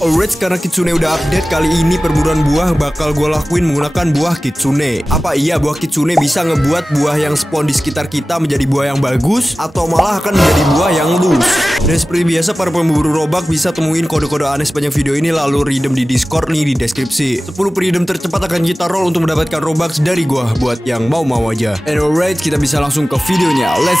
Alright, karena Kitsune udah update kali ini perburuan buah bakal gue lakuin menggunakan buah Kitsune. Apa iya buah Kitsune bisa ngebuat buah yang spawn di sekitar kita menjadi buah yang bagus atau malah akan menjadi buah yang loose? Dan seperti biasa para pemburu robak bisa temuin kode-kode aneh sepanjang video ini lalu redeem di Discord nih di deskripsi. 10 redeem tercepat akan kita roll untuk mendapatkan robux dari gua buat yang mau-mau aja. And alright, kita bisa langsung ke videonya. Let's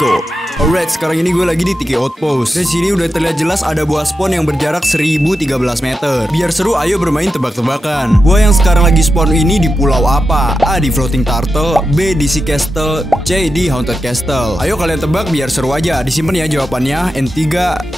go. Alright, sekarang ini gue lagi di Tiki Outpost. Di sini udah terlihat jelas ada buah spawn yang berjarak 1013 meter. Biar seru, ayo bermain tebak-tebakan. Buah yang sekarang lagi spawn ini di pulau apa? A di Floating Turtle, B di Sea Castle, C di Haunted Castle. Ayo kalian tebak biar seru aja. Disimpan ya jawabannya. N3,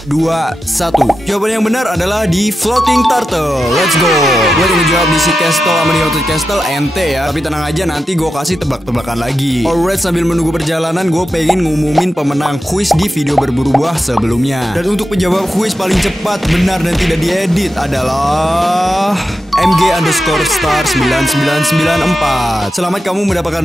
2, 1. Jawaban yang benar adalah di Floating Turtle. Let's go. Gue yang jawab di Sea Castle sama di Haunted Castle NT ya. Tapi tenang aja nanti gue kasih tebak-tebakan lagi. Alright, sambil menunggu perjalanan gue pengen ngumumin pemenang kuis di video berburu buah sebelumnya. Dan untuk penjawab kuis paling cepat, benar dan tidak diedit adalah MG underscore star 9994 Selamat kamu mendapatkan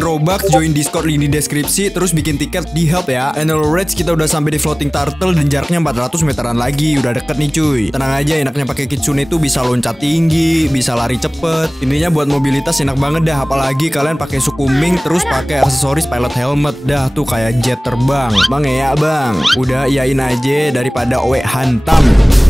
Robux Join Discord link di deskripsi Terus bikin tiket di help ya. And alright kita udah sampai di floating turtle Dan jaraknya 400 meteran lagi. Udah deket nih cuy. Tenang aja enaknya pakai kitsune itu bisa loncat tinggi Bisa lari cepet. Intinya buat mobilitas enak banget dah Apalagi kalian pakai suku ming Terus pakai aksesoris pilot helmet. Dah tuh kayak jet terbang. Bang ya bang. Udah iyain aja daripada owe hantam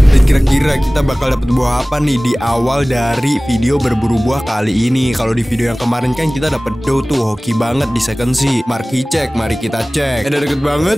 dan kira-kira kita bakal dapat buah apa nih di awal dari video berburu buah kali ini? Kalau di video yang kemarin kan kita dapat dough tuh hoki banget di second sih. Marki cek, mari kita cek. Ada deket banget.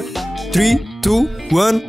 3, 2, 1.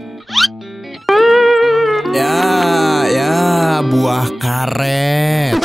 Ya, ya, buah karet.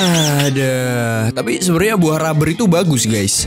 Ada, tapi sebenarnya buah rubber itu bagus guys.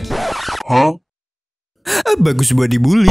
Hah? bagus buat dibully.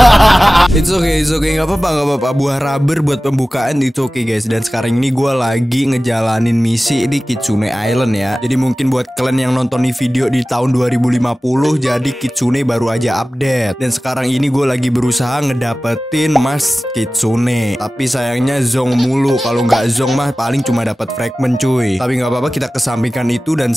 it's okay, it's okay, nggak apa-apa, nggak apa-apa. Buah rubber buat pembukaan itu oke okay, guys. Dan sekarang ini gue lagi ngejalanin misi di Kitsune Island ya. Jadi mungkin buat kalian yang nonton nih video di tahun 2050, jadi Kitsune baru aja update. Dan sekarang ini gue lagi berusaha ngedapetin Mas Kitsune. Tapi sayangnya zong mulu. Kalau nggak zong mah paling cuma dapat fragment cuy. Tapi nggak apa-apa kita kesampingkan itu dan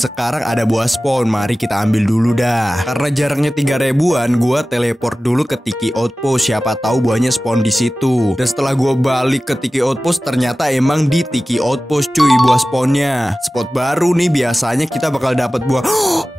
sekarang ada buah spawn. Mari kita ambil dulu dah. Karena jaraknya 3000 ribuan, gue teleport dulu ke Tiki Outpost. Siapa tahu buahnya spawn di situ. Dan setelah gue balik ke Tiki Outpost, ternyata emang di Tiki Outpost cuy buah spawnnya. Spot baru nih biasanya kita bakal dapat buah.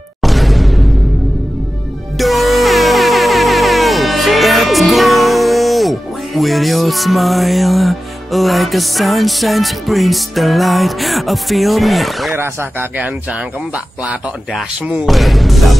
Let's go. With your smile. Like a sunshine brings the light I feel me Kowe rasa kakean cangkem tak platok dasmu we.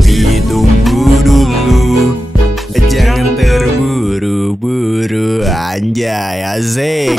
Tapi tunggu dulu. Jangan terburu-buru. Anjay asik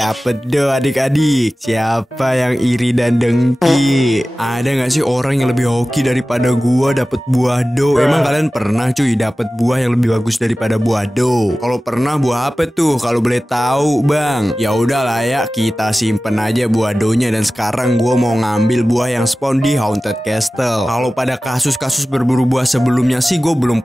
Dapet do adik-adik. Siapa yang iri dan dengki? Ada gak sih orang yang lebih hoki daripada gua dapet buah do Emang kalian pernah cuy dapet buah yang lebih bagus daripada buah do Kalau pernah buah apa tuh? Kalau boleh tahu bang. Ya udahlah ya. Kita simpen aja buah donya Dan sekarang gua mau ngambil buah yang spawn di Haunted Castle. Kalau pada kasus-kasus berburu buah sebelumnya sih gue belum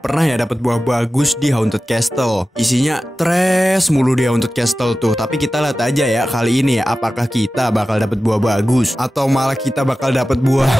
pernah ya dapet buah bagus di Haunted Castle. Isinya tres mulu di Haunted Castle tuh. Tapi kita lihat aja ya kali ini ya. Apakah kita bakal dapat buah bagus atau malah kita bakal dapat buah?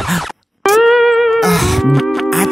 Ah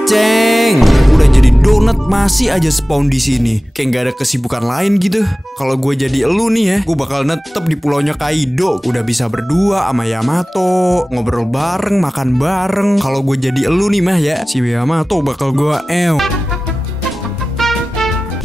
aceng. Udah jadi donat masih aja spawn di sini. Kayak nggak ada kesibukan lain gitu. Kalau gue jadi elu nih ya gue bakal netep di pulaunya Kaido udah bisa berdua sama Yamato. Ngobrol bareng makan bareng. Kalau gue jadi elu nih mah ya si Yamato bakal gue ew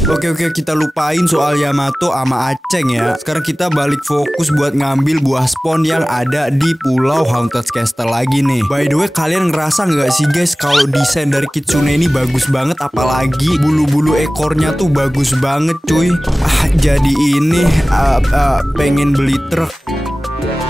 Oke oke kita lupain soal Yamato sama Aceng ya. Sekarang kita balik fokus buat ngambil buah spawn yang ada di pulau Haunted Castle lagi nih. By the way kalian ngerasa nggak sih guys kalau desain dari Kitsune ini bagus banget? Apalagi bulu-bulu ekornya tuh bagus banget cuy. Ah jadi ini uh, uh, pengen beli truk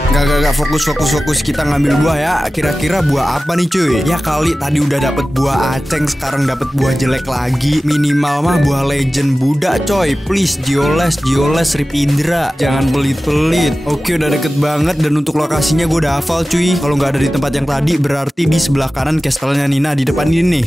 Gak gak gak fokus fokus fokus. Kita ngambil buah ya. Kira-kira buah apa nih cuy? Ya kali tadi udah dapet buah aceng Sekarang dapet buah jelek lagi. Minimal mah buah legend Buddha coy. Please Dioles Dioles Rip Indra. Jangan pelit-pelit. Oke udah deket banget. Dan untuk lokasinya gue udah hafal cuy. Kalau nggak ada di tempat yang tadi Berarti di sebelah kanan castle-nya Nina Di depan ini nih.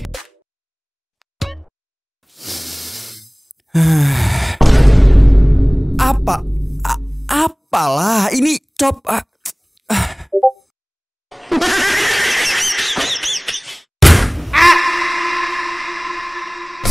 Apa? A apalah? Ini cop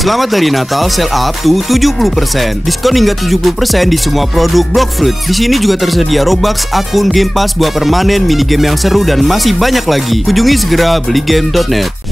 Selamat dari Natal, sell up to 70%. Diskon hingga 70% di semua produk Block Fruit. Di sini juga tersedia Robux, akun Game Pass, buah permanen, minigame yang seru dan masih banyak lagi. Kunjungi segera beligame.net.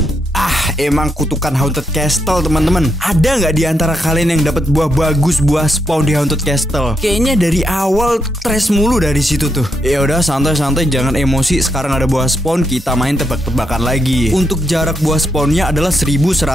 Emang kutukan Haunted Castle teman-teman. Ada nggak di antara kalian yang dapat buah bagus, buah spawn di Haunted Castle? Kayaknya dari awal stress mulu dari situ tuh. Ya udah santai-santai, jangan emosi. Sekarang ada buah spawn, kita main tebak-tebakan lagi. Untuk jarak buah spawnnya adalah 1157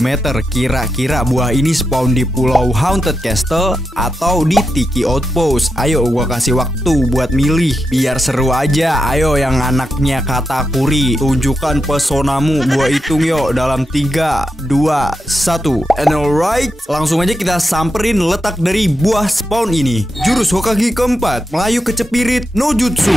meter. Kira-kira buah ini spawn di Pulau Haunted Castle atau di Tiki Outpost? Ayo gua kasih waktu buat milih biar seru aja. Ayo yang anaknya kata kuri, tunjukkan pesonamu. Gua hitung yuk dalam 3 2 1. And alright, langsung aja kita samperin letak dari buah spawn ini. Jurus Hokage keempat, Melayu kecepirit no jutsu.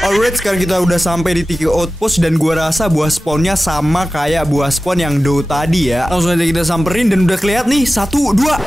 Alright, sekarang kita udah sampai di Tiki Outpost dan gua rasa buah spawnnya sama kayak buah spawn yang do tadi ya. Langsung aja kita samperin dan udah kelihatan nih satu dua.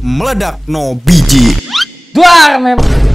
Meledak no biji. Duar mem.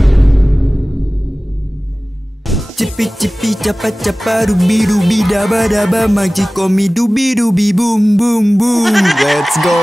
Cipi cipi capa capa rubi rubi daba daba maji komi dubi dubi boom boom boom Let's go.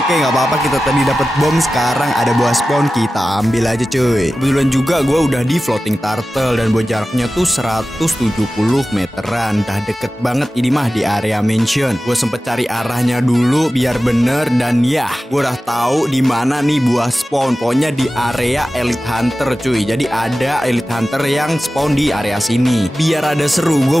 Oke nggak apa-apa kita tadi dapat bom. Sekarang ada buah spawn kita ambil aja cuy. Kebetulan juga gue udah di floating turtle dan buat jaraknya tuh 170 meteran. Dah deket banget ini mah di area mansion. Gue sempet cari arahnya dulu biar bener dan ya gue udah tahu di mana nih buah spawn. Pokoknya di area elite hunter cuy. Jadi ada elite hunter yang spawn di area sini. Biar ada seru gue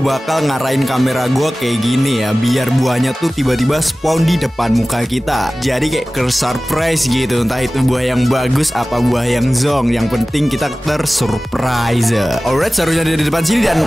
bakal ngarahin kamera gue kayak gini ya Biar buahnya tuh tiba-tiba spawn di depan muka kita. Jadi kayak ke surprise gitu Entah itu buah yang bagus apa buah yang zong. Yang penting kita tersurprise. Alright serunya ada di depan sini dan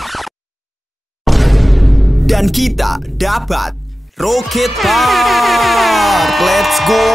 Dan kita dapat Rocket Part Let's go.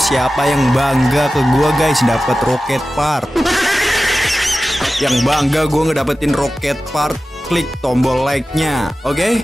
Siapa yang bangga ke gua guys dapat Rocket Part yang bangga gue ngedapetin rocket part klik tombol like-nya oke okay?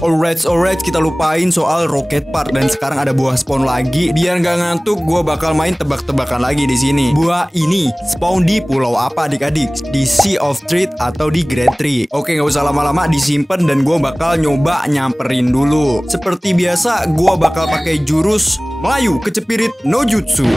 Alright, alright, kita lupain soal rocket part dan sekarang ada buah spawn lagi. Biar nggak ngantuk, gue bakal main tebak-tebakan lagi di sini. Buah ini spawn di pulau apa adik-adik? Di Sea of Treat atau di Great Tree? Oke, nggak usah lama-lama disimpan dan gue bakal nyoba nyamperin dulu. Seperti biasa, gue bakal pakai jurus Melayu kecepirit no jutsu.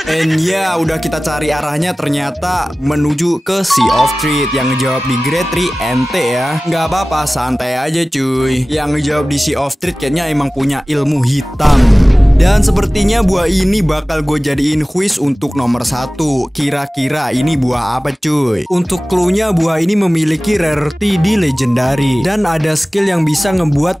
And ya, udah kita cari arahnya ternyata menuju ke Sea of Treat Yang ngejawab di Great Tree ente ya. Nggak apa-apa, santai aja cuy. Yang ngejawab di Sea of Treat kayaknya emang punya ilmu hitam dan sepertinya buah ini bakal gue jadiin quiz untuk nomor satu. Kira-kira ini buah apa cuy? Untuk clue-nya buah ini memiliki rarity di legendary. Dan ada skill yang bisa ngebuat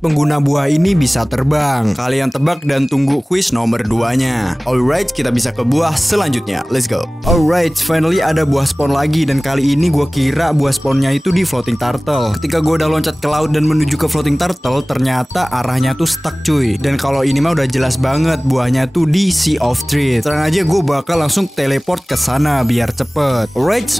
pengguna buah ini bisa terbang. Kalian tebak dan tunggu quiz nomor 2-nya. Alright, kita bisa ke buah selanjutnya. Let's go. Alright, finally ada buah spawn lagi. Dan kali ini gue kira buah spawnnya itu di floating turtle. Ketika gue udah loncat ke laut dan menuju ke floating turtle, ternyata arahnya tuh stuck cuy. Dan kalau ini mah udah jelas banget buahnya tuh di Sea of Treat. Terang aja gue bakal langsung teleport ke sana biar cepet. Alright.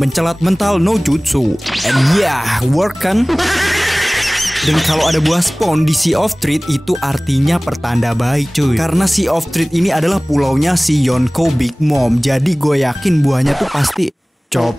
Mencelat mental no jutsu. And yeah, work kan? Dan kalau ada buah spawn di Sea of Treat itu artinya pertanda baik cuy Karena Sea of Treat ini adalah pulaunya si Yonko Big Mom Jadi gue yakin buahnya tuh pasti Cop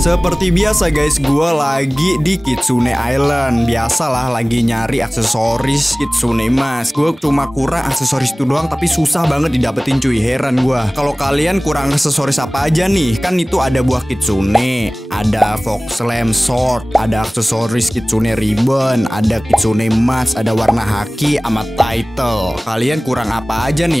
Seperti biasa guys, gue lagi di Kitsune Island. Biasalah lagi nyari aksesoris Kitsune Mas. Gue cuma kurang aksesoris itu doang tapi susah banget didapetin cuy. Heran gue Kalau kalian kurang aksesoris apa aja nih? Kan itu ada buah Kitsune Ada Fox Slam Sword Ada aksesoris Kitsune Ribbon Ada Kitsune Mas Ada warna haki sama title. Kalian kurang apa aja nih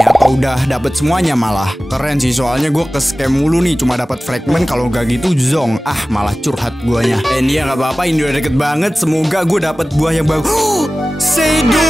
Atau udah dapet semuanya malah? Keren sih soalnya gue ke scam mulu nih Cuma dapat fragment kalau gak gitu zong. Ah malah curhat guanya. Dan ya nggak apa-apa ini udah deket banget Semoga gue dapet buah yang bagus. Seido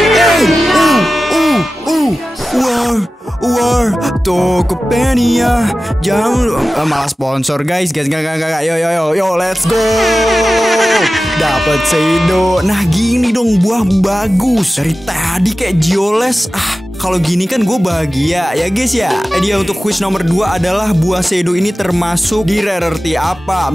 Eh Uh Uh Uh War War Tokopedia. Jangan eh, Malah sponsor guys. Guys gak gak gak Yo yo yo Yo let's go. Dapat Seido. Nah gini dong buah bagus. Dari tadi kayak Gioles. Ah Kalau gini kan gue bahagia ya guys ya. Dia untuk quiz nomor 2 adalah buah sedo ini termasuk di rarity apa?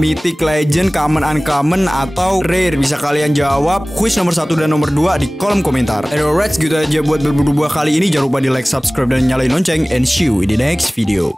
Mythic, legend, common, uncommon atau rare? Bisa kalian jawab quiz nomor 1 dan nomor 2 di kolom komentar. Alright, gitu aja buat berburu buah kali ini. Jangan lupa di like, subscribe dan nyalain lonceng and see you in the next video.